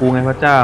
กูไงพระเจ้า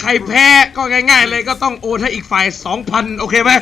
ใครแพ้ก็ง่าย ๆ เลยก็ต้องโอนให้อีกฝ่ายสองพันโอเคไหม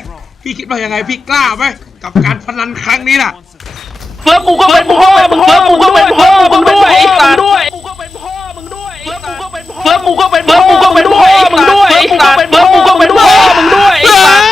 พี่คิดว่ายังไงพี่กล้าไหมกับการพนันครั้งนี้น่ะเฟิร์สกูก็เป็นพ่อมึงเฟิร์สกูก็เป็นพ่อมึงด้วยไอ้สัตว์ด้วยกูก็เป็นพ่อมึงด้วยเฟิร์สกูก็เป็นพ่อเฟิร์สกูก็เป็นพ่อมึงก็เป็นพ่อมึงด้วยไอ้สัตว์เฟิร์สกูก็เป็นพ่อมึงด้วยไอ้สัตว์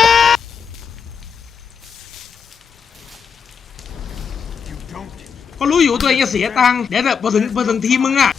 ก็รู้อยู่ว่าตัวเองจะเสียตังค์เดี๋ยวแต่พอถึงพอถึงทีมมึงอะ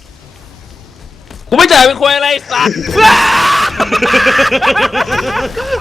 กูไม่จ่ายเป็นควยอะไรสัตว์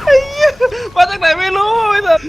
ไอ้เหี้ยมาจากไหนไม่รู้ไอ้สัตว์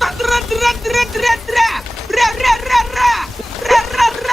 ตัดรัดรัดรัดรัดรัดรัดรัดรัดรัดรัดรัด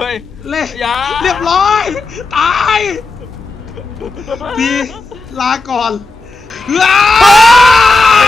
เฮ้ย เละอย่า เรียบร้อย ตายพี่ลาก่อนว้าว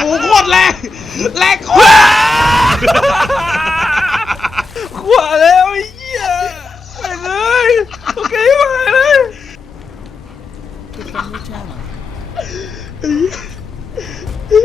โอ้โหโคตรแรงแรงโคตรขวาแล้วไอ้เหี้ยไปเลยโอเคมาเลย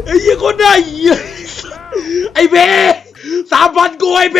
ไอ้เหี้ยคนได้เหี้ยไอ้เบสามพันกูไอ้เบ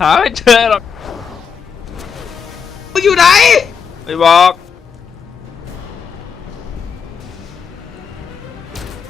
หาไม่เจอหรอกมึงอยู่ไหนไม่บอก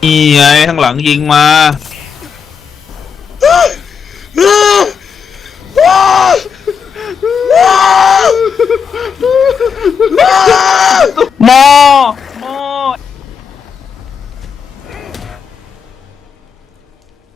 นี่ไงข้างหลังยิงมามอมอ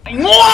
ไอ้งัว